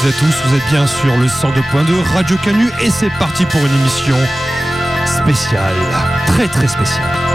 toutes et tous, vous êtes bien sur le 102.2 Radio Canu et c'est parti pour une émission spéciale, très très spéciale.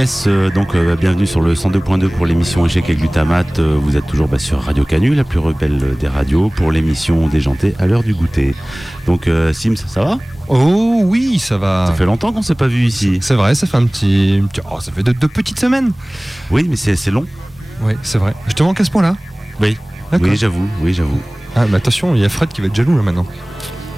Euh, donc euh, bienvenue sur le 102.2 pour l'émission Échec et Glutamate. Euh, vous êtes toujours bah, sur Radio Canu, la plus rebelle des radios, pour l'émission Déjanté à l'heure du goûter. Donc Sims, ça va? Oh oui, ça va. Ça fait longtemps qu'on s'est pas vu ici. C'est vrai, ça fait un petit. Oh, ça fait deux, petites semaines. Oui, mais c'est long. Oui, c'est vrai. Je te manque à ce point-là Oui. Oui, j'avoue, oui, j'avoue. Ah, mais attention, il y a Fred qui va être jaloux là maintenant.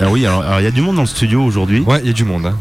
Ah oui, alors il y a du monde dans le studio aujourd'hui. Ouais, il y a du monde. Hein.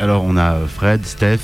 Alors on a Fred, Steph,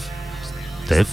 Steph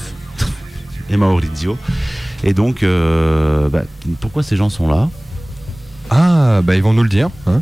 et Maurizio. Et donc, euh, bah, pourquoi ces gens sont là? Ah, bah ils vont nous le dire. Hein.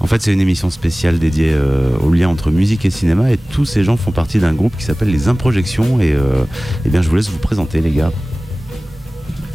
en fait, c'est une émission spéciale dédiée euh, au lien entre musique et cinéma, et tous ces gens font partie d'un groupe qui s'appelle les Improjections. Et, euh, eh bien, je vous laisse vous présenter, les gars.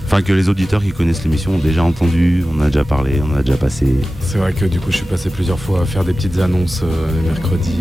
Enfin, que les auditeurs qui connaissent l'émission ont déjà entendu, on a déjà parlé, on a déjà passé. C'est vrai que du coup, je suis passé plusieurs fois à faire des petites annonces mercredi,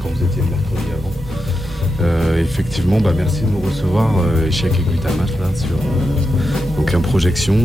quand vous étiez le mercredi avant. Euh, effectivement, bah, merci de nous recevoir euh, chez Glutamat là sur euh, un projection.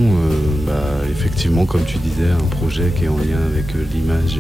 Bah, effectivement, comme tu disais, un projet qui est en lien avec l'image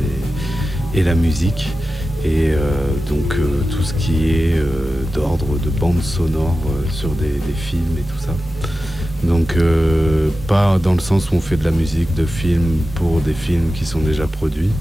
et, la musique. Et donc tout ce qui est d'ordre de bande sonore sur des, des, films et tout ça. Donc pas dans le sens où on fait de la musique de film pour des films qui sont déjà produits,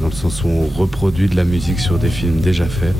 dans le sens où on reproduit de la musique sur des films déjà faits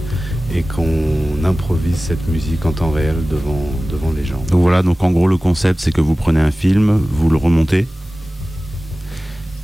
et qu'on improvise cette musique en temps réel devant, devant les gens. Donc voilà, donc en gros le concept c'est que vous prenez un film, vous le remontez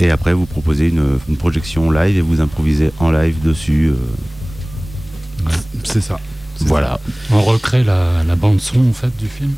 et après vous proposez une, projection live et vous improvisez en live dessus. Euh. C'est ça. Voilà. On recrée la, bande son en fait du film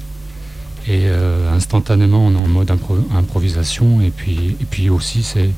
et euh, instantanément on est en mode improvisation et puis, et puis aussi c'est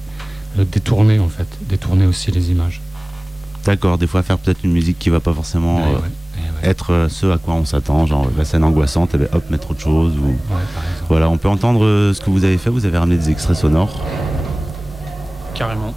détourner en fait, détourner aussi les images. D'accord, des fois faire peut-être une musique qui va pas forcément euh, eh être euh, ce à quoi on s'attend, genre la scène angoissante, et ben, hop, mettre autre chose. Ou... voilà, on peut entendre euh, ce que vous avez fait, vous avez ramené des extraits sonores. Carrément.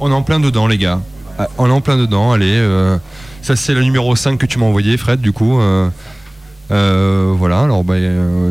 On est en plein dedans, les gars. Ah, on est en plein dedans, allez. ça, c'est le numéro 5 que tu m'as envoyé, Fred, du coup. voilà, alors bah,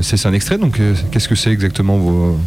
c'est un extrait, donc qu'est-ce que c'est exactement vos,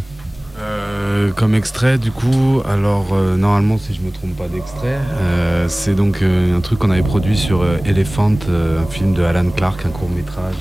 euh, comme extrait, du coup, alors euh, normalement, si je me trompe pas d'extrait, euh, c'est donc un truc qu'on avait produit sur Elephant, un film de Alan Clark, un court métrage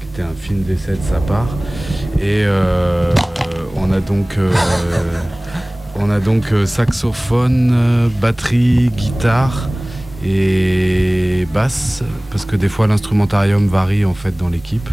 qui était un film d'essai de sa part. Et on a donc, on saxophone, batterie, guitare et basse, parce que des fois l'instrumentarium varie en fait dans l'équipe.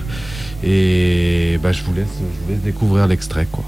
Et bah, je vous laisse, je vous laisse découvrir l'extrait quoi.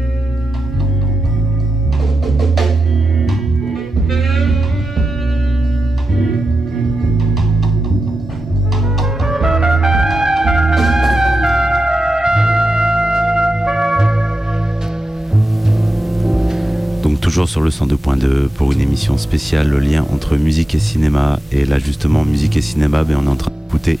Sur le 102.2 pour une émission spéciale, le lien entre musique et cinéma. Et là justement, musique et cinéma, ben, on est en train d'écouter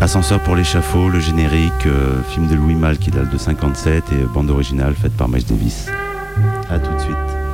Ascenseur pour l'échafaud, le générique, euh, film de Louis Malle qui date de 57 et bande originale faite par Miles Davis. A tout de suite.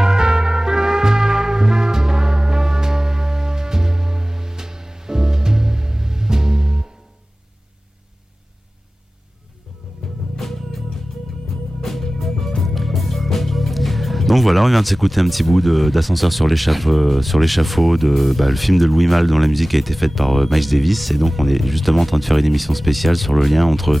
Voilà, on vient de s'écouter un petit bout d'ascenseur sur l'échafaud, de bah, le film de Louis Malle dont la musique a été faite par euh, Miles Davis. Et donc on est justement en train de faire une émission spéciale sur le lien entre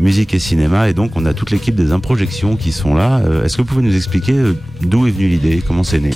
musique et cinéma. Et donc on a toute l'équipe des Improjections qui sont là. Euh, est-ce que vous pouvez nous expliquer euh, d'où est venue l'idée, comment c'est né?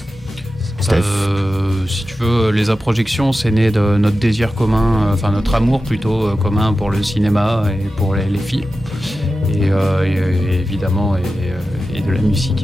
Si tu veux, les Improjections, c'est né de notre désir commun, enfin notre amour plutôt commun pour le cinéma et pour les, films. Et, évidemment, et, de la musique.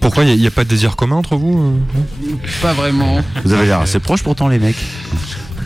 Pourquoi il n'y a, pas de désir commun entre vous euh, Pas vraiment. Vous avez l'air assez proche pourtant les mecs.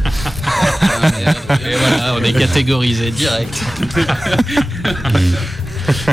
et voilà, on est catégorisé direct.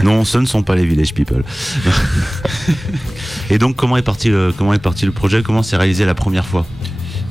non, ce ne sont pas les Village People. Et donc, comment est parti le, comment est parti le projet? Comment s'est réalisé la première fois?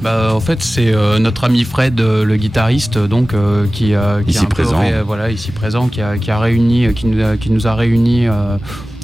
Bah, en fait, c'est euh, notre ami Fred, euh, le guitariste, donc qui, a ici présent, voilà, ici présent, qui a, qui a réuni, qui nous a, qui nous a réunis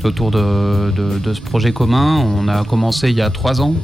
autour de, ce projet commun. On a commencé il y a trois ans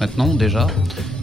maintenant déjà.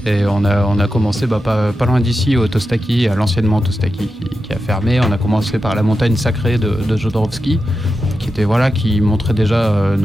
Et on a, on a commencé bah, pas, loin d'ici, au Tostaki, à l'anciennement Tostaki qui, a fermé. On a commencé par la montagne sacrée de, de Jodorowsky, qui était voilà, qui montrait déjà euh,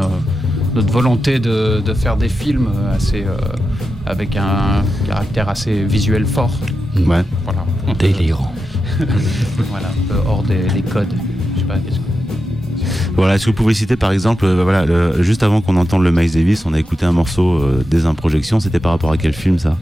notre volonté de, faire des films assez, euh, avec un caractère assez visuel fort. Ouais. Voilà. Délirant. voilà, un peu hors des, codes. Je sais pas, qu'est-ce que voilà, est-ce que vous pouvez citer par exemple, euh, voilà, juste avant qu'on entende le Miles Davis, on a écouté un morceau euh, des Improjections, c'était par rapport à quel film ça?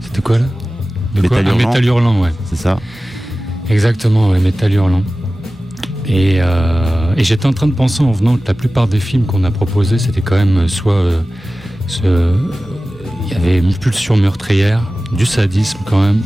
C'était quoi là? Métal, Hurlant. Métal Hurlant, ouais. C'est ça Exactement, ouais, Métal Hurlant. Et, euh, et j'étais en train de penser en venant que la plupart des films qu'on a proposés, c'était quand même soit. Il y avait une pulsion meurtrière, du sadisme quand même.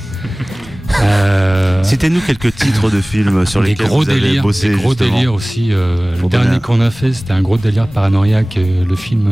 Euh, Citez-nous quelques titres de films sur lesquels gros vous avez bossé. Des gros délires aussi. Euh, le dernier qu'on a fait, c'était un gros délire paranoïaque. Euh, le film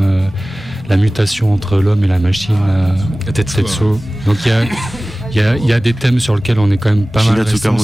La mutation entre l'homme et la machine. Tetsuo. Donc il y a, y, a, y a, des thèmes sur lesquels on est quand même pas mal resté ouais.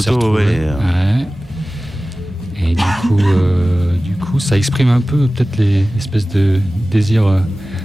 Et Et du coup, euh, du coup, ça exprime un peu peut-être les espèces de désirs, euh,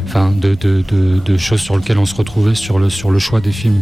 enfin, de, de, de, de choses sur lesquelles on se retrouvait sur le, sur le choix des films.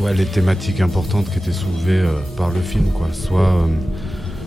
Ouais, les thématiques importantes qui étaient soulevées euh, par le film, quoi. Soit, euh,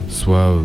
soit euh,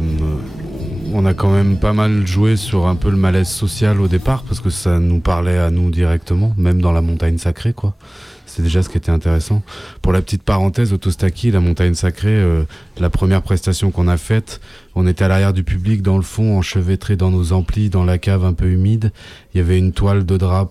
on a quand même pas mal joué sur un peu le malaise social au départ, parce que ça nous parlait à nous directement, même dans la montagne sacrée, quoi. C'est déjà ce qui était intéressant. Pour la petite parenthèse, Autostaki, la montagne sacrée, la première prestation qu'on a faite, on était à l'arrière du public, dans le fond, enchevêtré dans nos amplis, dans la cave un peu humide. Il y avait une toile de drap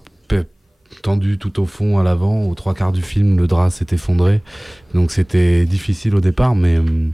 tendue tout au fond, à l'avant. Aux trois quarts du film, le drap s'est effondré. Donc c'était difficile au départ, mais euh,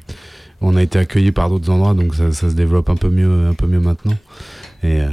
on a été accueillis par d'autres endroits, donc ça, ça se développe un peu mieux, un peu mieux maintenant. Et euh,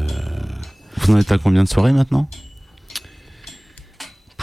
Vous en êtes à combien de soirées maintenant?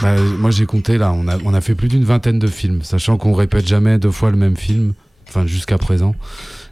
Bah, moi j'ai compté là, on a, on a fait plus d'une vingtaine de films, sachant qu'on répète jamais deux fois le même film, enfin jusqu'à présent.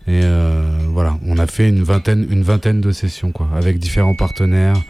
Et euh, voilà, on a fait une vingtaine, une vingtaine de sessions quoi, avec différents partenaires,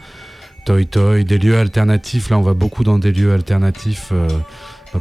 Toy Toy, des lieux alternatifs. Là, on va beaucoup dans des lieux alternatifs euh,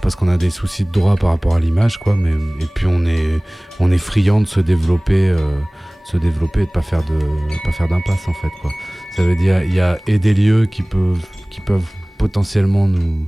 parce qu'on a des soucis de droit par rapport à l'image quoi. Mais et puis on est, on est friand de se développer, euh, se développer et de pas pas faire d'impasse en fait quoi. Ça veut dire il y a et des lieux qui peuvent, qui peuvent potentiellement nous,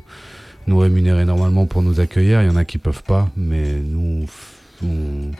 rémunérer normalement pour nous accueillir. Il y en a qui peuvent pas, mais nous, on,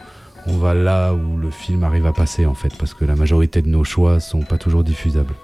on va là où le film arrive à passer en fait, parce que la majorité de nos choix sont pas toujours diffusables.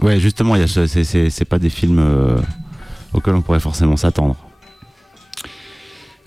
Ouais, justement, ce- c'est- pas des films euh, auxquels on pourrait forcément s'attendre.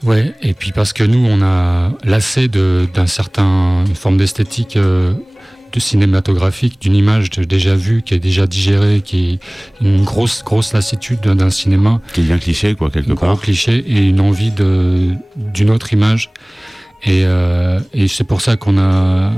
Ouais, et puis parce que nous, on a lassé d'un certain une forme d'esthétique euh, de cinématographique, d'une image déjà vue, qui est déjà digérée, qui est une grosse, grosse lassitude d'un- cinéma, Qui devient cliché, quoi, quelque un gros part. cliché, et une envie d'une autre image. Et, euh, et c'est pour ça qu'on a,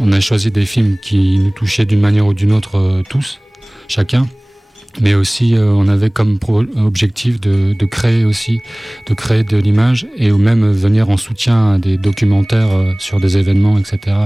on a choisi des films qui nous touchaient d'une manière ou d'une autre euh, tous, chacun. Mais aussi, euh, on avait comme objectif de, de créer aussi, de créer de l'image et ou même venir en soutien à des documentaires euh, sur des événements, etc.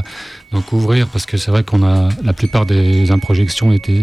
Donc ouvrir, parce que c'est vrai qu'on a la plupart des improjections étaient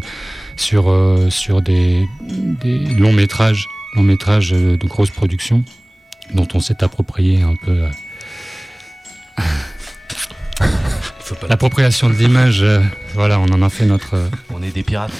sur euh, sur des, des longs métrages, longs métrages euh, de grosses productions, dont on s'est approprié un peu. L'appropriation de l'image, euh, voilà, on en a fait notre. euh, On est des pirates.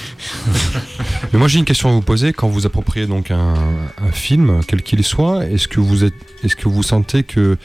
Mais moi j'ai une question à vous poser. Quand vous appropriez donc un, un film, quel qu'il soit, est-ce que vous êtes, est-ce que vous sentez que,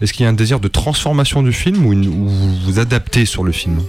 est-ce qu'il y a un désir de transformation du film ou, une- ou vous vous adaptez sur le film?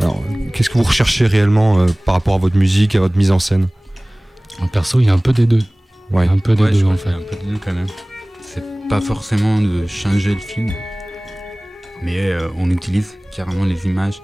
Alors, qu'est-ce que vous recherchez réellement euh, par rapport à votre musique, à votre mise en scène? En perso, il y a un peu des deux. Ouais. Un peu des Ouais, je deux, crois en qu'il y fait. a un peu de deux quand même. C'est pas forcément de changer le film, mais euh, on utilise carrément les images.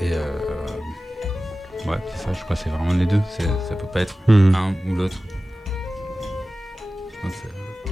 Et euh, ouais, c'est ça, je crois que c'est vraiment les deux. C'est- Ça peut pas être Hmm. un ou l'autre.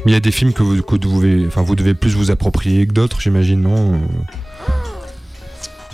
Il y a des films que vous, que vous devez, enfin vous devez plus vous approprier que d'autres, j'imagine, non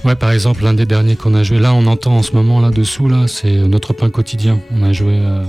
Ouais, par exemple, l'un des derniers qu'on a joué, là, on entend en ce moment là dessous, là, c'est Notre pain quotidien. On a joué euh,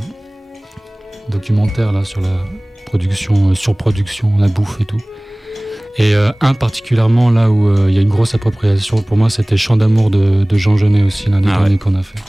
documentaire là sur la production, euh, surproduction, la bouffe et tout. Et euh, un particulièrement là où euh, il y a une grosse appropriation pour moi, c'était Chant d'amour de, de Jean Genet aussi, l'un des Ah ouais. derniers qu'on a fait.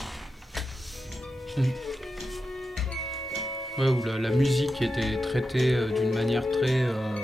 Ouais, où la, la musique était traitée euh, d'une manière très. euh,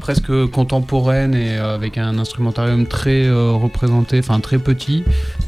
presque contemporaine et euh, avec un instrumentarium très euh, représenté, enfin très petit.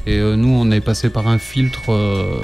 Et euh, nous, on est passé par un filtre. euh,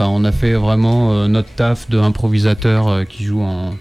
Enfin, on a fait vraiment euh, notre taf d'improvisateur euh, qui joue en,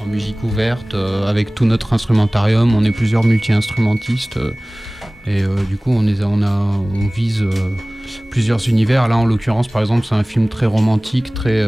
en musique ouverte euh, avec tout notre instrumentarium. On est plusieurs multi-instrumentistes. euh, et euh, du coup, on, vise plusieurs univers. Là, en l'occurrence, par exemple, c'est un film très romantique, très,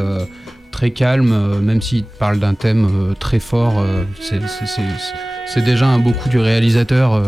calme, même s'il parle d'un thème très fort. c'est- déjà un beau coup du réalisateur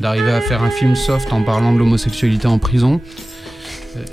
d'arriver à faire un film soft en parlant de l'homosexualité en prison.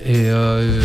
Et, euh,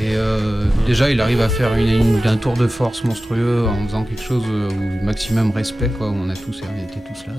et euh, déjà, il arrive à faire une, une- un tour de force monstrueux en faisant quelque chose euh, où maximum respect, quoi. où On a tous été tous là,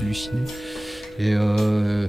hallucinés. Et, euh,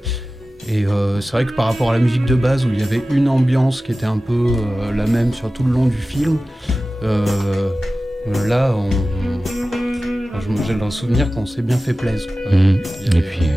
et euh, c'est vrai que par rapport à la musique de base, où il y avait une ambiance qui était un peu euh, la même sur tout le long du film, euh, euh, là, on, on- je me- j'ai le souvenir qu'on s'est bien fait plaisir. Et puis,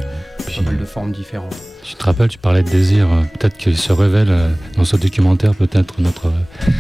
pas puis, mal de formes différentes. tu te rappelles, tu parlais de désir. euh, Peut-être qu'il se révèle euh, dans ce documentaire, peut-être notre, euh,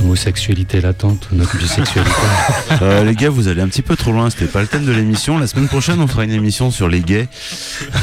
homosexualité latente ou notre bisexualité. Euh, les gars, vous allez un petit peu trop loin. C'était pas le thème de l'émission. La semaine prochaine, on fera une émission sur les gays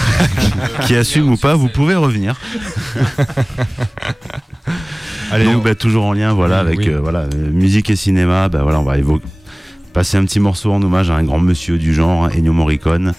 qui assument ou pas. Vous pouvez revenir. Allez, Donc, on- bah, toujours en lien, voilà, Oui, avec oui. euh, voilà, musique et cinéma. Bah, voilà, on va évoquer. Passer un petit morceau en hommage à un grand monsieur du genre, Ennio Morricone.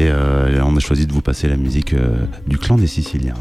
Et euh, on a choisi de vous passer la musique euh, du clan des Siciliens.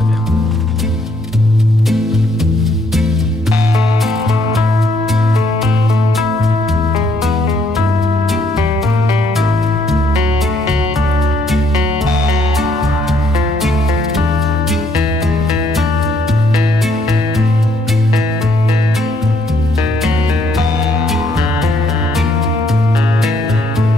Old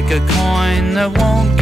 Like a coin that won't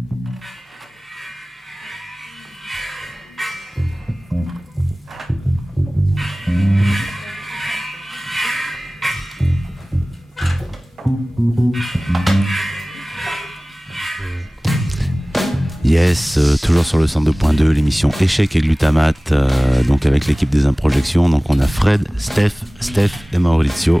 toujours sur le 102.2, l'émission Échec et Glutamate, euh, donc avec l'équipe des Improjections. Donc on a Fred, Steph, Steph et Maurizio.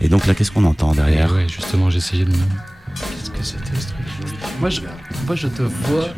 Et donc là, qu'est-ce qu'on entend derrière? Ouais, justement, j'ai essayé de me. Qu'est-ce que c'était ce truc? Moi je, moi, je te vois.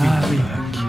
Ah oui.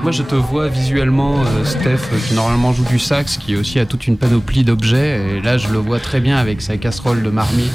Moi, je te vois visuellement, euh, Steph, euh, qui normalement joue du sax, qui aussi a toute une panoplie d'objets. Et là, je le vois très bien avec sa casserole de marmite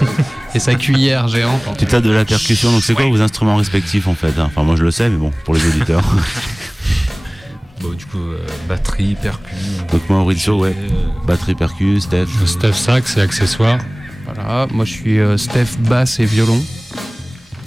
et sa, cuillère géante. en Tu as de la percussion, donc c'est quoi vos instruments respectifs en fait hein? Enfin, moi je le sais, mais bon, pour les auditeurs. Bon, du coup, euh, batterie, percu. donc Maurizio, ouais, euh, batterie percus, Steph. Steph Sax et accessoires. Voilà, moi je suis euh, Steph basse et violon.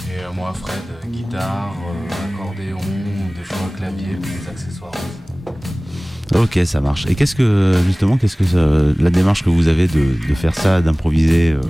Et euh, moi, Fred, euh, guitare, euh, accordéon, des fois clavier, puis des accessoires. Ok, ça marche. Et qu'est-ce que, justement, qu'est-ce que ça- la démarche que vous avez de, de faire ça, d'improviser euh,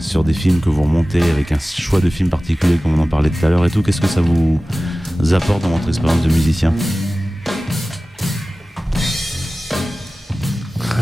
sur des films que vous remontez avec un choix de film particulier, comme on en parlait tout à l'heure et tout, qu'est-ce que ça vous apporte dans votre expérience de musicien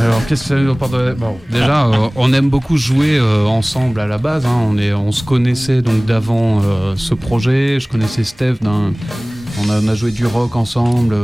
Alors, qu'est-ce que ça veut pardon, bon, Déjà, euh, on aime beaucoup jouer euh, ensemble à la base. hein. On, est, on se connaissait donc d'avant euh, ce projet. Je connaissais Steph. On a, joué du rock ensemble,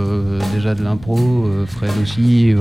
déjà de l'impro, Fred aussi.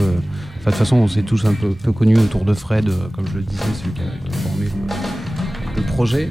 De toute façon, on s'est tous un peu, peu connus autour de Fred, euh, comme je le disais, celui qui a, formé le, le projet.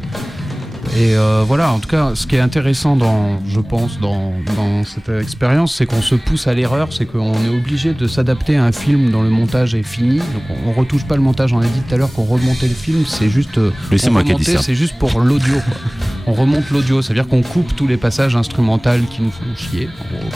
Et euh, voilà, en tout cas, ce qui est intéressant, dans, je pense, dans, dans cette expérience, c'est qu'on se pousse à l'erreur, c'est qu'on est obligé de s'adapter à un film dont le montage est fini. Donc on, on retouche pas le montage. On a dit tout à l'heure qu'on remontait le film, c'est juste. euh, moi qui. C'est juste pour l'audio. on remonte l'audio, c'est-à-dire qu'on coupe tous les passages instrumentaux qui nous font chier. en gros.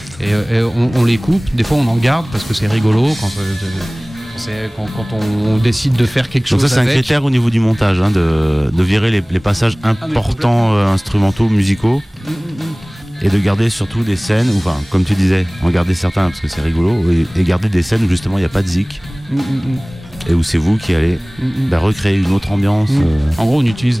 Et, euh, et on, on les coupe. Des fois, on en garde parce que c'est rigolo quand. euh, quand c'est- quand, on décide de faire quelque Donc chose ça, c'est un critère au niveau du montage, hein, de, de virer les, les passages importants euh, instrumentaux, musicaux, Mm, et de garder surtout des scènes, ou enfin, comme tu disais, en garder certains parce que c'est rigolo, et, et garder des scènes où justement il n'y a pas de zik, Mm, mm, mm. Et où c'est vous qui allez Mm, bah, recréer une autre ambiance. Mm. euh. En gros, on utilise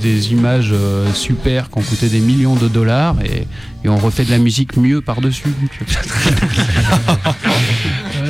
des images euh, super qui ont coûté des millions de dollars et, et on refait de la musique mieux par-dessus.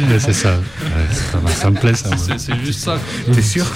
Ouais, c'est ça. Ouais, ça, me plaît ça. C'est juste ça. T'es sûr?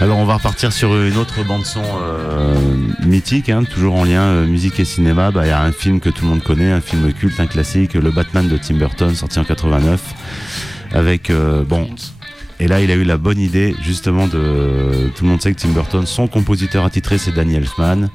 Alors on va repartir sur une autre bande son euh, mythique, hein, toujours en lien euh, musique et cinéma. Bah, Il y a un film que tout le monde connaît, un film culte, un classique, Le Batman de Tim Burton, sorti en 89. Avec euh, bon, et là il a eu la bonne idée justement de tout le monde sait que Tim Burton, son compositeur attitré c'est Danny Elfman,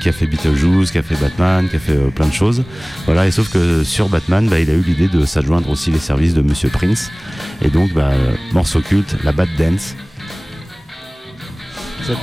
qui a fait Beetlejuice, qui a fait Batman, qui a fait euh, plein de choses. Voilà, et sauf que sur Batman, bah, il a eu l'idée de s'adjoindre aussi les services de Monsieur Prince. Et donc bah, euh, morceau culte, la Bat Dance. Oh,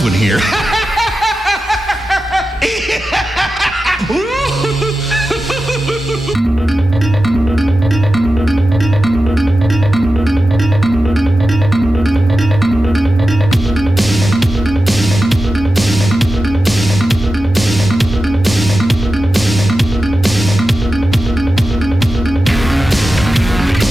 live one here.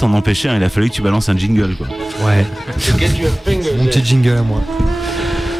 t'en empêcher, hein, il a fallu que tu balances un jingle quoi. Ouais. Mon petit jingle à moi.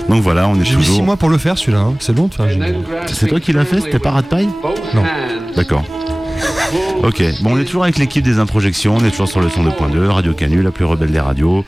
Donc voilà, on est J'ai mis 6 toujours. mois pour le faire celui-là. hein. C'est long de faire un jingle. C'est toi qui l'as fait, c'était pas Rat Paille Non. D'accord. Ok, bon, on est toujours avec l'équipe des Improjections, on est toujours sur le son 2.2, Radio Canu, la plus rebelle des radios,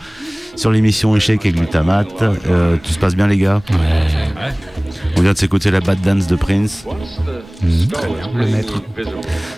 sur l'émission Échec et Glutamate. Euh, tout se passe bien, les gars? On vient de s'écouter la Bad Dance de Prince. Le maître.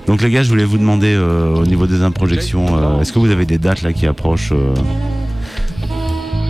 Donc, les gars, je voulais vous demander euh, au niveau des Improjections, euh, est-ce que vous avez des dates là qui approchent euh,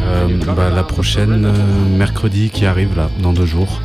Euh, bah, la prochaine, euh, mercredi qui arrive là, dans deux jours.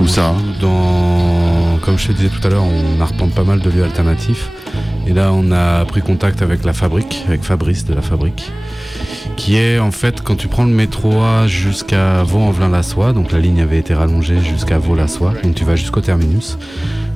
Où ça? Dans, Comme je te disais tout à l'heure, on arpente pas mal de lieux alternatifs. Et là, on a pris contact avec la fabrique, avec Fabrice de la fabrique, qui est en fait quand tu prends le métro A jusqu'à Vaux-en-Velin-la-Soie, donc la ligne avait été rallongée jusqu'à Vaux-la-Soie, donc tu vas jusqu'au terminus.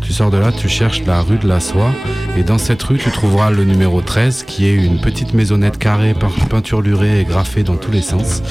Tu sors de là, tu cherches la rue de la Soie, et dans cette rue, tu trouveras le numéro 13, qui est une petite maisonnette carrée, peinturlurée et graffée dans tous les sens.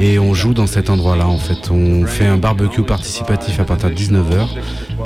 Et on joue dans cet endroit-là, en fait. On fait un barbecue participatif à partir de 19h.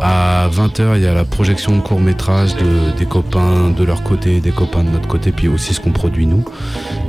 À 20h, il y a la projection de court-métrage de, des copains de leur côté, des copains de notre côté, puis aussi ce qu'on produit nous.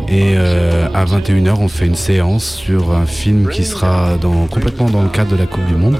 Et euh, à 21h, on fait une séance sur un film qui sera complètement dans le cadre de la Coupe du Monde.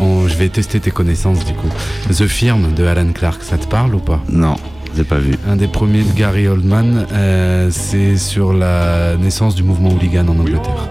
On- je vais tester tes connaissances du coup. The Firm de Alan Clark, ça te parle ou pas? Non, j'ai pas vu. Un des premiers de Gary Oldman, euh, c'est sur la naissance du mouvement hooligan en Angleterre.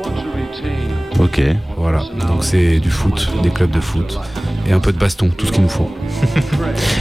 Ok. Voilà, donc c'est du foot, des clubs de foot et un peu de baston, tout ce qu'il nous faut.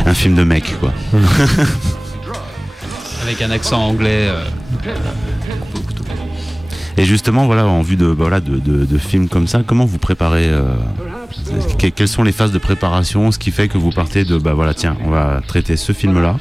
Un film de mec, quoi. Avec un accent anglais. euh, Et justement, voilà, en vue de, voilà, de, de- de films comme ça, comment vous préparez euh, que- Quelles sont les phases de préparation Ce qui fait que vous partez de, bah voilà, tiens, on va traiter ce film-là,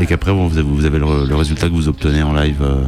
et qu'après vous vous avez le, résultat que vous obtenez en live. euh,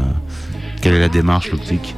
quelle est la démarche, l'optique?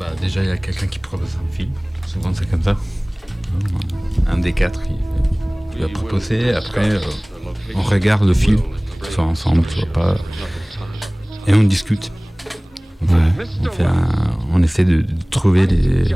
Bah, déjà, il y a quelqu'un qui propose un film. Souvent, c'est comme ça. Un des quatre qui va proposer. Après, euh, on regarde le film, soit ensemble, soit pas. Et on discute. Un- on essaie de, de trouver les,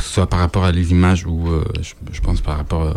Soit par rapport à les images ou, euh, je, pense, par rapport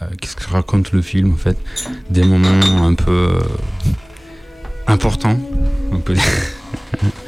à, à qu'est-ce que raconte le film, en fait. Des moments un peu. euh, importants, on peut dire.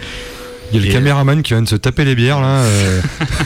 Il y a le Et- caméraman qui vient de se taper les bières là. euh,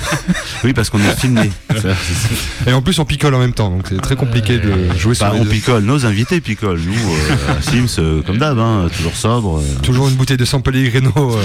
Oui, parce qu'on est filmé. Et en plus on picole en même temps, donc c'est très compliqué de jouer sur Bah, les on deux. picole, nos invités picolent. Nous, euh, Sims, euh, comme d'hab, hein, toujours sobre. euh, Toujours une bouteille de San Pellegrino euh,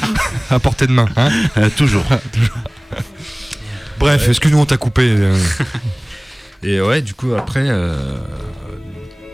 à portée de main. Hein euh, toujours. Bref, excuse-nous, on t'a coupé. euh. Et ouais, du coup, après, euh,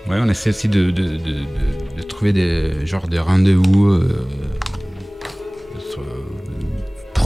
ouais, on essaie aussi de, de, de- trouver des genres de rendez-vous euh, sur-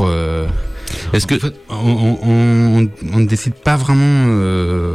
euh, Est-ce que fait, on, ne décide pas vraiment euh,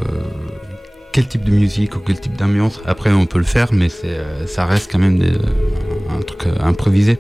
quel type de musique ou quel type d'ambiance. Après, on peut le faire, mais euh, ça reste quand même des- un truc improvisé.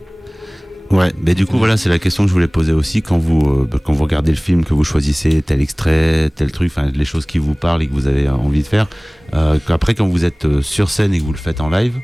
Ouais, mais du coup, voilà, c'est la question que je voulais poser aussi quand vous, euh, bah, quand vous regardez le film, que vous choisissez tel extrait, tel truc, enfin, les choses qui vous parlent et que vous avez envie de faire. Euh, après, quand vous êtes sur scène et que vous le faites en live,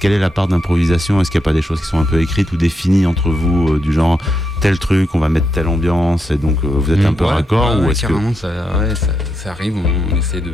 quelle est la part d'improvisation? Est-ce qu'il n'y a pas des choses qui sont un peu écrites ou définies entre vous, euh, du genre tel truc, on va mettre telle ambiance, et donc euh, vous êtes un peu Ouais, raccord ouais, ou est-ce que ça, ouais, ça, ça arrive, on, on essaie de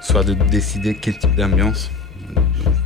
soit de décider quel type d'ambiance,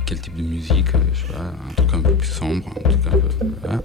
quel type de musique, euh, je sais pas, un truc un peu plus sombre, un truc un peu, voilà.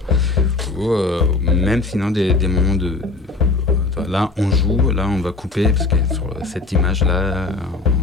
ou euh, même sinon des, des moments de, de- là on joue, là on va couper parce que sur cette image là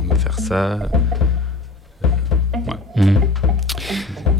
on va faire ça. Mhm.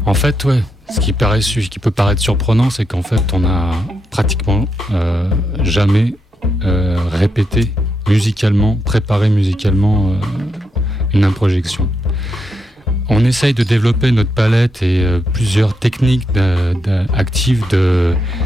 En fait, ouais. Ce qui, paraît, peut paraître surprenant, c'est qu'en fait, on a pratiquement euh, jamais euh, répété musicalement, préparé musicalement euh, une improjection. On essaye de développer notre palette et plusieurs techniques actives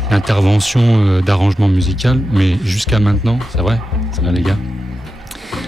d'intervention, d'arrangement musical, mais jusqu'à maintenant, c'est vrai, c'est vrai les gars,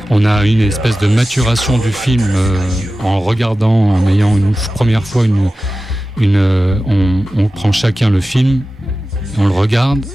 on a une espèce de maturation du film en regardant, en ayant une première fois une, une euh, on, on prend chacun le film, on le regarde,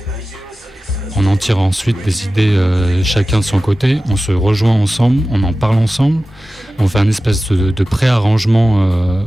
on en tire ensuite des idées euh, chacun de son côté, on se rejoint ensemble, on en parle ensemble, on fait un espèce de, de préarrangement euh,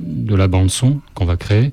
de la bande son qu'on va créer.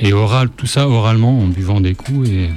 Et oral, tout ça oralement, en buvant des coups et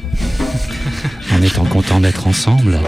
en étant content d'être ensemble.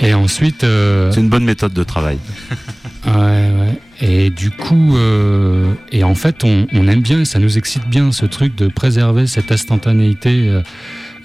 Et ensuite, euh, c'est une bonne méthode de travail Ouais, ouais. Et du coup, euh, et en fait, on, aime bien, ça nous excite bien ce truc de préserver cette instantanéité euh,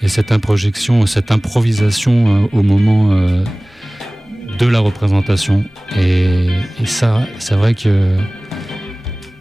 et cette improjection, cette improvisation euh, au moment de la représentation. Et, ça, c'est vrai que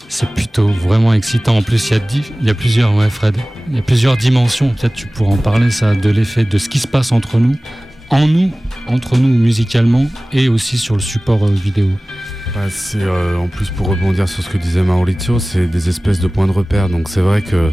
c'est plutôt vraiment excitant. En plus, il y a, plusieurs, ouais, Fred, il y a plusieurs dimensions. Peut-être tu pourras en parler, ça, de l'effet de ce qui se passe entre nous, en nous, entre nous musicalement, et aussi sur le support vidéo. Bah, euh, en plus pour rebondir sur ce que disait Maurizio, c'est des espèces de points de repère. Donc c'est vrai que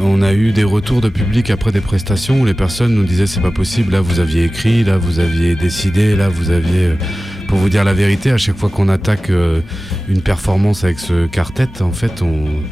on a eu des retours de public après des prestations où les personnes nous disaient c'est pas possible, là vous aviez écrit, là vous aviez décidé, là vous aviez euh, pour vous dire la vérité, à chaque fois qu'on attaque euh, une performance avec ce quartet, en fait on,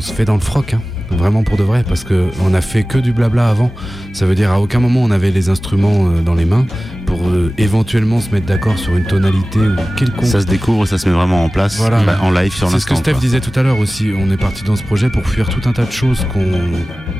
se fait dans le froc. hein. Vraiment pour de vrai, parce que on a fait que du blabla avant. Ça veut dire à aucun moment on avait les instruments dans les mains pour euh, éventuellement se mettre d'accord sur une tonalité ou quelconque. Ça se découvre, ça se met vraiment en place Voilà. bah, en live sur C'est ce que l'instant. Steph quoi. disait tout à l'heure aussi. On est parti dans ce projet pour fuir tout un tas de choses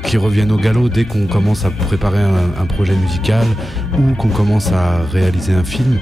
qui reviennent au galop dès qu'on commence à préparer un, un projet musical ou qu'on commence à réaliser un film.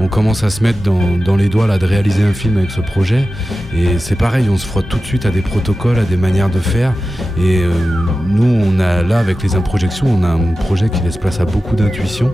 On commence à se mettre dans, dans les doigts là, de réaliser un film avec ce projet. Et c'est pareil, on se frotte tout de suite à des protocoles, à des manières de faire. Et euh, nous, on a là, avec les improjections, on a un projet qui laisse place à beaucoup d'intuition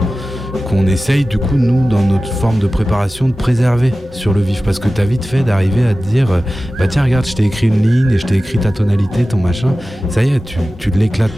qu'on essaye du coup nous dans notre forme de préparation de préserver sur le vif. Parce que t'as vite fait d'arriver à te dire euh, bah tiens regarde je t'ai écrit une ligne et je t'ai écrit ta tonalité ton machin. Ça y est tu, tu te l'éclates.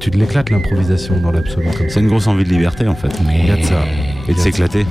Tu te l'éclates l'improvisation dans l'absolu comme ça C'est une grosse envie de liberté en fait. il y a de ça. Et de s'éclater.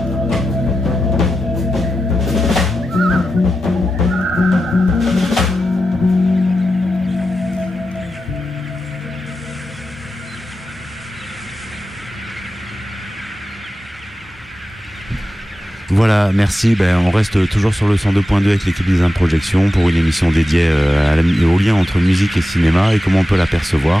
Voilà, merci. Ben, on reste toujours sur le 102.2 avec l'équipe des Improjections pour une émission dédiée euh, au lien entre musique et cinéma et comment on peut l'apercevoir.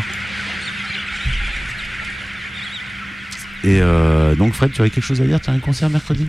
Et euh, donc Fred, tu avais quelque chose à dire? Tu as un concert mercredi?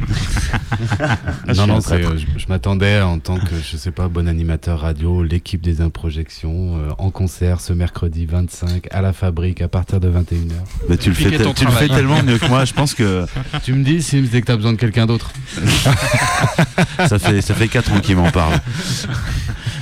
Non non Je euh, m'attendais en tant que je sais pas bon animateur radio l'équipe des improjections euh, en concert ce mercredi 25 à la fabrique à partir de 21h Mais tu le fais, te- tu le fais tellement mieux que moi. Je pense que tu me dis si dès que t'as besoin de quelqu'un d'autre. Ça fait ça fait quatre ans qu'il m'en parle.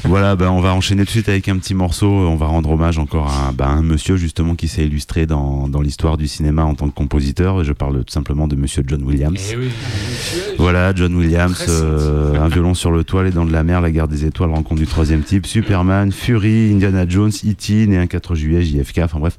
Voilà, ben on va enchaîner tout de suite avec un petit morceau. On va rendre hommage encore à, ben, un monsieur justement qui s'est illustré dans, dans l'histoire du cinéma en tant que compositeur. Je parle tout simplement de Monsieur John Williams. Eh oui. Voilà, John Williams, euh, un violon sur le toit, les dents de la mer, la guerre des étoiles, rencontre du troisième type, Superman, Fury, Indiana Jones, E.T., né un 4 juillet, JFK, enfin bref,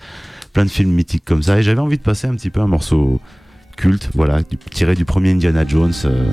plein de films mythiques comme ça. Et j'avais envie de passer un petit peu un morceau culte, voilà, tiré du premier Indiana Jones. euh,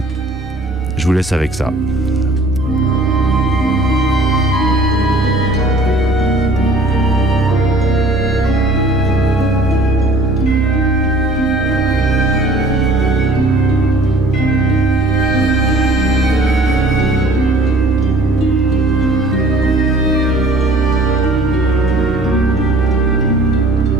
je vous laisse avec ça.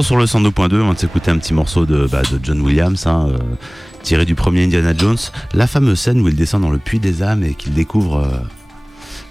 Toujours sur le 102.2, on va s'écouter un petit morceau de, bah, de John Williams, hein, euh, tiré du premier Indiana Jones. La fameuse scène où il descend dans le puits des âmes et qu'il découvre euh,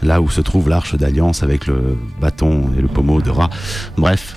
là où se trouve l'arche d'alliance avec le bâton et le pommeau de rat. Bref,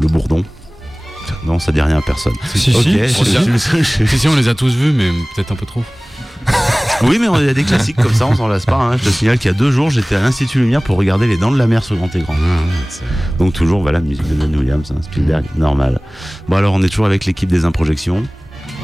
le bourdon. Non, ça dit rien à personne. Si, si, si, si, on les a tous vus, mais peut-être un peu trop. Oui, mais il y a des classiques comme ça, on s'en lasse pas. hein. Je te signale qu'il y a deux jours, j'étais à l'Institut Lumière pour regarder Les Dents de la Mer sur grand écran. Donc toujours, voilà, musique de John Williams, hein, Spielberg, normal. Bon alors, on est toujours avec l'équipe des Improjections.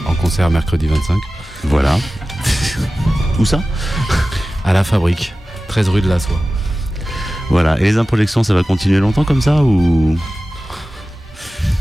En concert mercredi 25. Voilà. Où ça? À la fabrique, 13 rue de la Soie. Voilà. Et les Improjections, ça va continuer longtemps comme ça ou?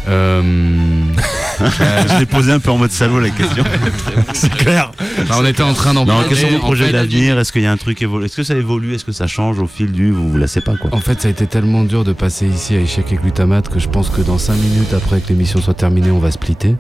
Euh, Je l'ai posé un peu en mode salaud la question. C'est clair. Bah, on était en train d'en parler. quels sont vos projets d'avenir Est-ce qu'il y a un truc évolue Est-ce que ça évolue Est-ce que ça change au fil du Vous vous lassez pas quoi En fait, ça a été tellement dur de passer ici à échec et glutamate que je pense que dans 5 minutes après que l'émission soit terminée, on va splitter.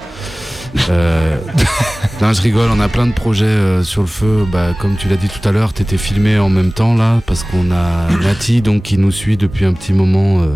Euh, non, je rigole, on a plein de projets euh, sur le feu. Bah, comme tu l'as dit tout à l'heure, t'étais filmé en même temps là, parce qu'on a Nati donc, qui nous suit depuis un petit moment euh,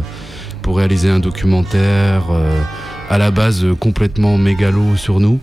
pour réaliser un documentaire. À la base euh, complètement mégalo sur nous,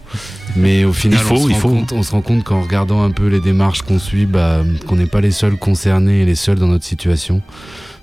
mais au final Il faut, on, se il rend faut. Compte, on se rend compte qu'en regardant un peu les démarches qu'on suit, bah, qu'on n'est pas les seuls concernés et les seuls dans notre situation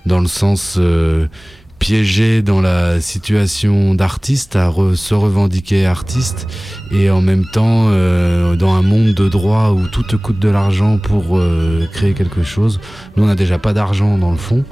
dans le sens euh, piégé dans la situation d'artiste, à re- se revendiquer artiste, et en même temps euh, dans un monde de droit où tout te coûte de l'argent pour euh, créer quelque chose. Nous, on n'a déjà pas d'argent dans le fond.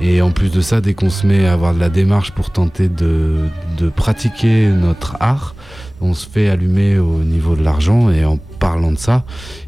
Et en plus de ça, dès qu'on se met à avoir de la démarche pour tenter de, de pratiquer notre art, on se fait allumer au niveau de l'argent. Et en parlant de ça,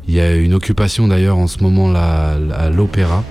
il y a une occupation d'ailleurs en ce moment là à l'opéra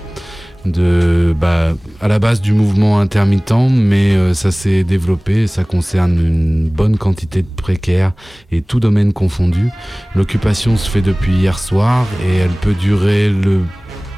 de bah, à la base du mouvement intermittent, mais euh, ça s'est développé, ça concerne une bonne quantité de précaires et tout domaine confondu. L'occupation se fait depuis hier soir et elle peut durer le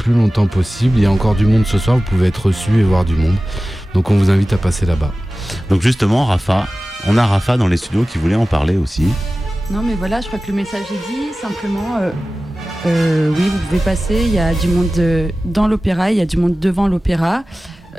plus longtemps possible. Il y a encore du monde ce soir, vous pouvez être reçu et voir du monde. Donc on vous invite à passer là-bas. Donc justement, Rafa, on a Rafa dans les studios qui voulait en parler aussi. Non, mais voilà, je crois que le message est dit. Simplement, euh, euh, oui, vous pouvez passer. Il y a du monde dans l'opéra, il y a du monde devant l'opéra.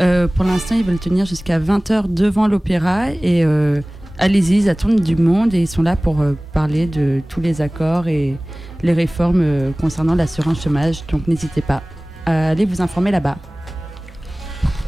Euh, pour l'instant, ils veulent tenir jusqu'à 20h devant l'opéra. Et euh, allez-y, ils attendent du monde et ils sont là pour euh, parler de tous les accords et les réformes euh, concernant l'assurance chômage. Donc n'hésitez pas à aller vous informer là-bas.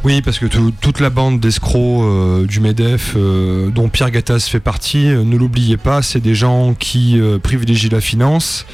Oui, parce que tout- toute la bande d'escrocs euh, du MEDEF, euh, dont Pierre Gattaz fait partie, euh, ne l'oubliez pas, c'est des gens qui euh, privilégient la finance,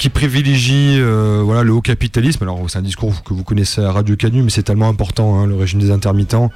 qui privilégient euh, voilà, le haut capitalisme. Alors, c'est un discours que vous connaissez à Radio Canu, mais c'est tellement important, hein, le régime des intermittents.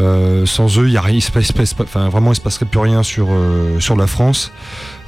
Euh, sans eux, a il se passe- enfin, vraiment, il ne se passerait plus rien sur, euh, sur la France.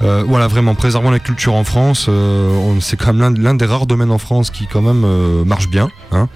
Euh, voilà, vraiment, préservons la culture en France. euh, c'est quand même l'un- des rares domaines en France qui, quand même, euh, marche bien. Hein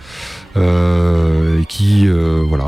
et qui voilà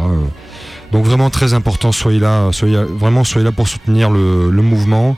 donc vraiment très important soyez là soyez vraiment soyez là pour soutenir le, le mouvement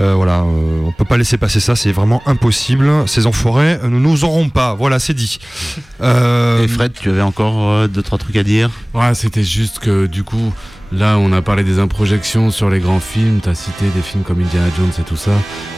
Euh, voilà euh, on peut pas laisser passer ça c'est vraiment impossible ces enfoirés euh, ne nous auront pas voilà c'est dit Euh, Et Fred, tu avais encore euh, deux trois trucs à dire? Ouais, c'était juste que du coup, là, on a parlé des improjections sur les grands films. T'as cité des films comme Indiana Jones et tout ça.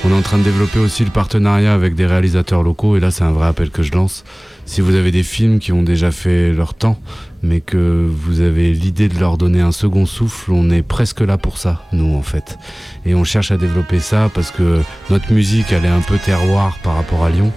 On est en train de développer aussi le partenariat avec des réalisateurs locaux. Et là, c'est un vrai appel que je lance. Si vous avez des films qui ont déjà fait leur temps, mais que vous avez l'idée de leur donner un second souffle, on est presque là pour ça, nous, en fait. Et on cherche à développer ça parce que notre musique, elle est un peu terroir par rapport à Lyon.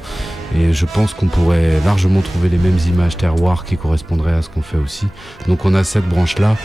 Et je pense qu'on pourrait largement trouver les mêmes images terroirs qui correspondraient à ce qu'on fait aussi. Donc on a cette branche-là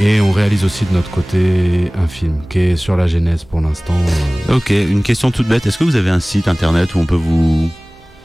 et on réalise aussi de notre côté un film qui est sur la genèse pour l'instant. Ok, une question toute bête. Est-ce que vous avez un site internet où on peut vous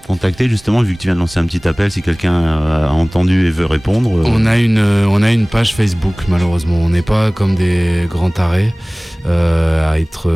contacter justement vu que tu viens de lancer un petit appel si quelqu'un a entendu et veut répondre euh, On a une euh, on a une page Facebook malheureusement. On n'est pas comme des grands tarés euh, à être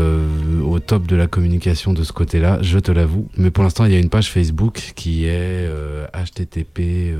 au top de la communication de ce côté-là, je te l'avoue. Mais pour l'instant, il y a une page Facebook qui est http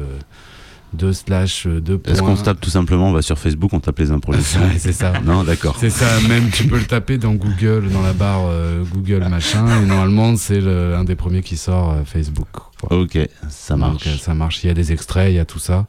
2 slash 2 Est-ce qu'on se tape tout simplement, on va sur Facebook, on tape les improvisations Ouais, c'est ça. Non, d'accord. C'est ça, même tu peux le taper dans Google, dans la barre euh, Google machin, et normalement c'est le- un des premiers qui sort euh, Facebook. quoi. Ok, ça marche. Donc, euh, ça marche, il y a des extraits, il y a tout ça.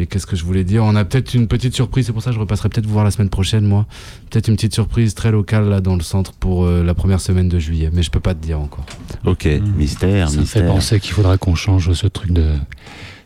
Et qu'est-ce que je voulais dire? On a peut-être une petite surprise, c'est pour ça que je repasserai peut-être vous voir la semaine prochaine, moi. Peut-être une petite surprise très locale là dans le centre pour euh, la première semaine de juillet, mais je peux pas te dire encore. Ok, mystère, Ça me fait mystère. penser qu'il faudra qu'on change ce truc de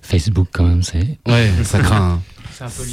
Facebook quand même. C'est Ouais, ça craint. hein.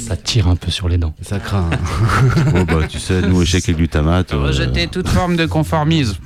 Ça tire un peu sur les dents. Ça craint. oh bah tu sais, nous échec et glutamate. euh, Rejeter toute forme de conformisme.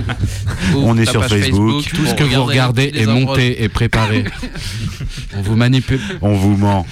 On est sur Facebook. Tout ce que vous regardez est monté et préparé. On vous manipule. On vous ment.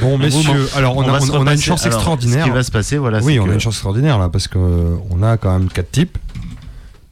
Bon, messieurs, alors on, a, va se on- on a une chance Alors, extraordinaire. Ce qui va se passer, voilà. oui, on que- a une chance extraordinaire là, parce qu'on a quand même quatre types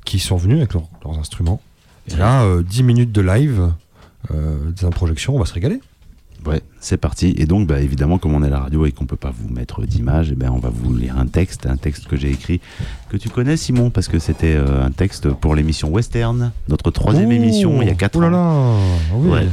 qui sont venus avec leurs- leurs instruments. Et là, euh, 10 minutes de live, euh, des projections, on va se régaler. Ouais, c'est parti. Et donc, bah, évidemment, comme on est à la radio et qu'on peut pas vous mettre d'image, eh ben, on va vous lire un texte, un texte que j'ai écrit, que tu connais, Simon, parce que c'était euh, un texte pour l'émission Western, notre troisième Oh, émission il y a 4 Oh là ans. là ah oui. Ouais.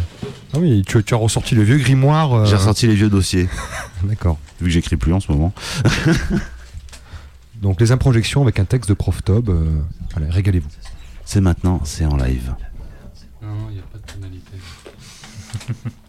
Ah oui, tu, tu as ressorti le vieux grimoire. euh, J'ai ressorti les vieux dossiers, D'accord. vu que j'écris plus en ce moment. Donc les improjections avec un texte de Prof Tob. euh, allez, régalez-vous. C'est maintenant, c'est en live. Non, il n'y a pas de tonalité.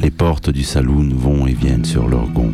Les portes du saloon vont et viennent sur leur gond.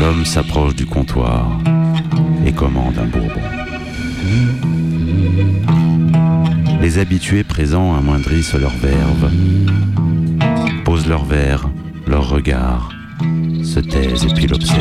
L'homme s'approche du comptoir et commande un bourbon. Les habitués présents amoindrissent leur verve, posent leur verre, leur regard, se taisent et puis l'observent.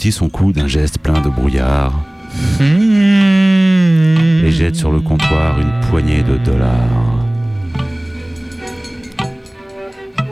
Engloutit son cou d'un geste plein de brouillard et jette sur le comptoir une poignée de dollars.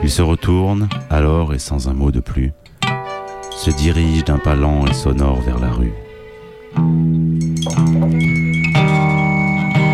Il se retourne, alors et sans un mot de plus, se dirige d'un pas lent et sonore vers la rue.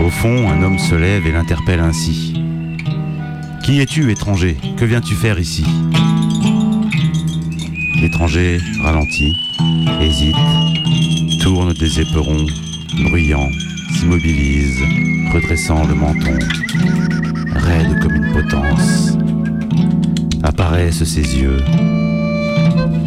Au fond, un homme se lève et l'interpelle ainsi. Qui es-tu, étranger? Que viens-tu faire ici? L'étranger ralentit, hésite, tourne des éperons, bruyant, s'immobilise, redressant le menton, raide comme une potence. Apparaissent ses yeux,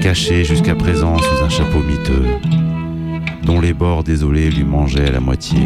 cachés jusqu'à présent sous un chapeau miteux, dont les bords désolés lui mangeaient la moitié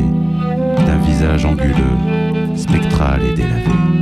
d'un visage anguleux, spectral et délavé.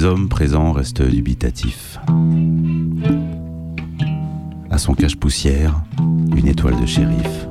Les hommes présents restent dubitatifs. À son cache-poussière, une étoile de shérif.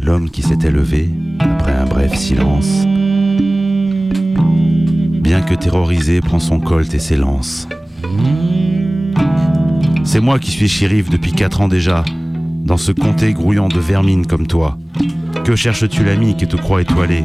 L'homme qui s'était levé, après un bref silence, bien que terrorisé, prend son colt et s'élance. C'est moi qui suis shérif depuis quatre ans déjà, dans ce comté grouillant de vermine comme toi. Que cherches-tu l'ami qui te croit étoilé?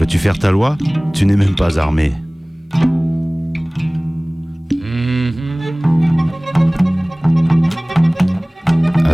Veux-tu faire ta loi? Tu n'es même pas armé.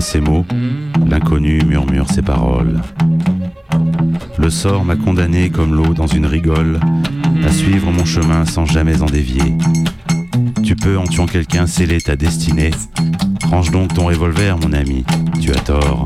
Ces mots, l'inconnu murmure ses paroles. Le sort m'a condamné comme l'eau dans une rigole à suivre mon chemin sans jamais en dévier. Tu peux, en tuant quelqu'un, sceller ta destinée. Range donc ton revolver, mon ami. Tu as tort,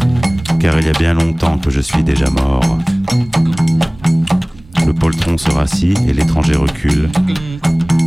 car il y a bien longtemps que je suis déjà mort. Le poltron se rassit et l'étranger recule,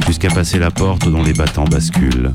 jusqu'à passer la porte dont les battants basculent.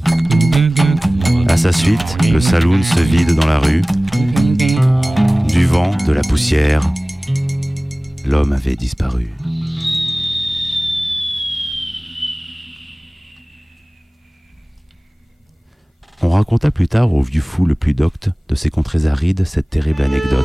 À sa suite, le saloon se vide dans la rue. Du vent, de la poussière, l'homme avait disparu. On raconta plus tard au vieux fou le plus docte de ces contrées arides cette terrible anecdote.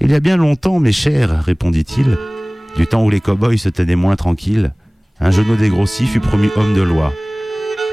Il y a bien longtemps, mes chers, répondit-il, du temps où les cow-boys se tenaient moins tranquilles, un genou dégrossi fut promu homme de loi.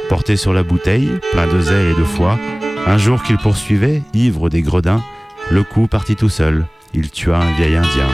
Porté sur la bouteille, plein de zèle et de foi, un jour qu'il poursuivait, ivre des gredins, le coup partit tout seul, il tua un vieil indien.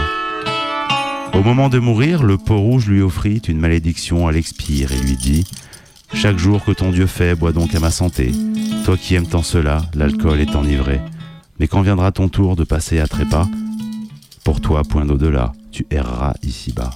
Au moment de mourir, le peau rouge lui offrit une malédiction à l'expire et lui dit Chaque jour que ton Dieu fait, bois donc à ma santé. Toi qui aimes tant cela, l'alcool est enivré. Mais quand viendra ton tour de passer à trépas, pour toi, point d'au-delà, tu erreras ici-bas.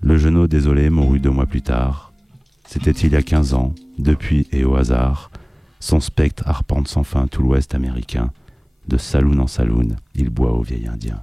Le genou désolé mourut deux mois plus tard. C'était il y a quinze ans, depuis et au hasard. Son spectre arpente sans fin tout l'ouest américain. De saloon en saloon, il boit au vieil indien.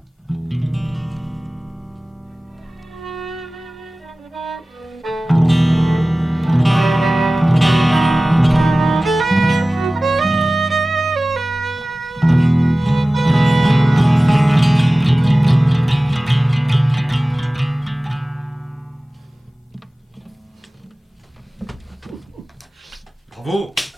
Bravo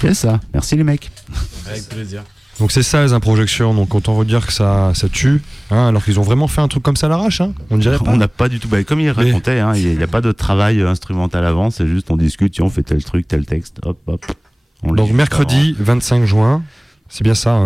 C'est ça, merci les mecs. Avec plaisir. Donc c'est ça les improjections. donc autant vous dire que ça, ça tue, hein, alors qu'ils ont vraiment fait un truc comme ça l'arrache, hein. on dirait pas. On n'a pas du tout, bah, comme il racontait, hein, il n'y a, pas de travail instrumental avant, c'est juste on discute, on fait tel truc, tel texte, hop, hop. Donc mercredi 25 juin, c'est bien ça,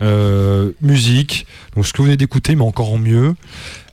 euh, musique, donc ce que vous venez d'écouter, mais encore en mieux,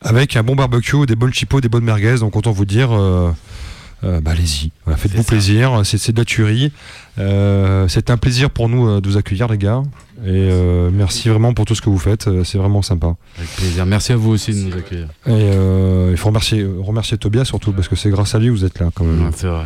avec un bon barbecue, des bonnes chipos, des bonnes merguez. Donc autant vous dire, euh, euh, bah, allez-y, Voilà, faites-vous plaisir. C'est de la tuerie. Euh, c'est un plaisir pour nous euh, de vous accueillir, les gars. Et euh, merci vraiment pour tout ce que vous faites. C'est vraiment sympa. Avec plaisir. Merci à vous aussi de nous accueillir. Et euh, il faut remercier, remercier Tobias surtout parce que c'est grâce à lui que vous êtes là quand même. Ouais, c'est vrai.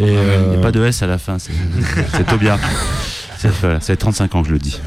Et, Il n'y a pas de S à la fin. C'est c'est Voilà, ça fait 35 ans que je le dis.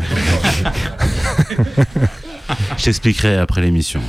je t'expliquerai après l'émission.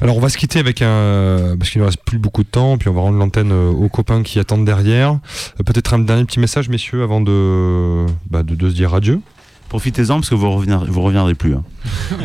Alors on va se quitter avec un parce qu'il ne reste plus beaucoup de temps, puis on va rendre l'antenne euh, aux copains qui attendent derrière. Euh, Peut-être un dernier petit message, messieurs, avant de, bah, de, de se dire adieu. Profitez-en parce que vous reviendrez, vous reviendrez plus. hein.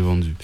Vendu.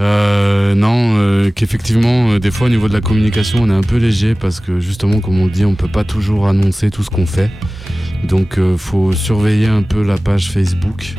Euh, non, euh, qu'effectivement, euh, des fois au niveau de la communication, on est un peu léger parce que justement, comme on dit, on peut pas toujours annoncer tout ce qu'on fait. Donc, faut surveiller un peu la page Facebook.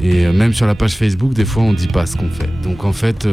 Et même sur la page Facebook, des fois, on dit pas ce qu'on fait. Donc, en fait,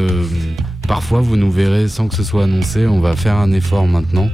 parfois, vous nous verrez sans que ce soit annoncé. On va faire un effort maintenant,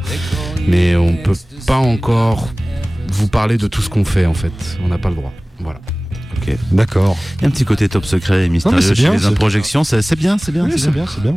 mais on peut pas encore vous parler de tout ce qu'on fait. En fait, on n'a pas le droit. Voilà. Ok. D'accord. Il y a un petit côté top secret et mystérieux c'est chez bien, les c'est- improjections. C'est bien, c'est bien. Oui, c'est bien, c'est bien.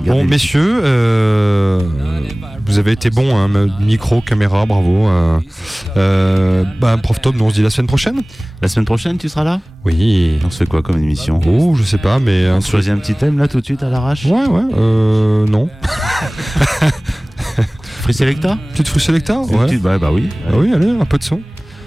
Regardez Bon, messieurs, euh, vous avez été bons, hein, micro, caméra, bravo. euh, euh, bah, Prof Top, nous on se dit la semaine prochaine La semaine prochaine, tu seras là? Oui. On se fait quoi comme émission? Oh, je sais pas, mais On choisit un petit thème là tout de suite à l'arrache? Ouais, ouais, euh, non. Free Selecta Petite Free Selecta Ouais. petite- bah, bah oui. Ah oui, allez, un peu de son.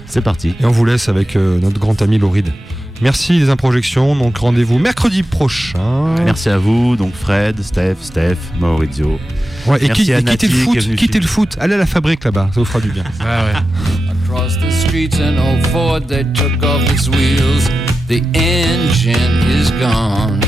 C'est parti. Et on vous laisse avec euh, notre grand ami Lauride. Merci les improjections, donc rendez-vous mercredi prochain. Merci à vous, donc Fred, Steph, Steph, Maurizio. Ouais, et, qui- quittez le foot, quittez le foot, allez à la fabrique là-bas, ça vous fera du bien. Across the streets, an old Ford that took off its wheels. The engine is gone.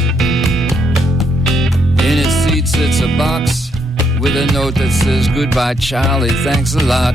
In its seat sits a box with a note that says, Goodbye, Charlie, thanks a lot.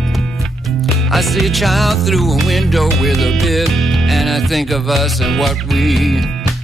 I see a child through a window with a bib, and I think of us and what we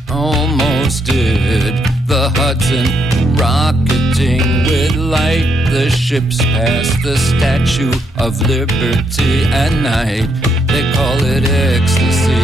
almost did. The Hudson rocketing with light, the ships past the Statue of Liberty at night. They call it ecstasy.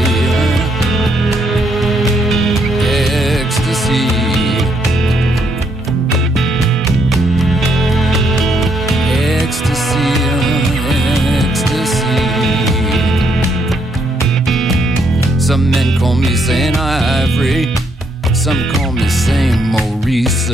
Ecstasy. Some men call me Saint Ivory, some call me Saint Maurice.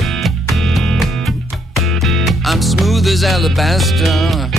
I'm smooth as alabaster,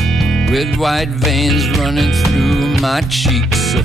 with white veins running through my cheeks.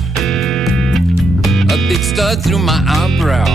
A big stud through my eyebrow,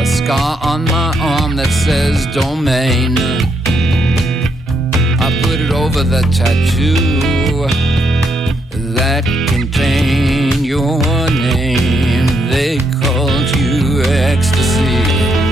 a scar on my arm that says domain. I put it over the tattoo that can ex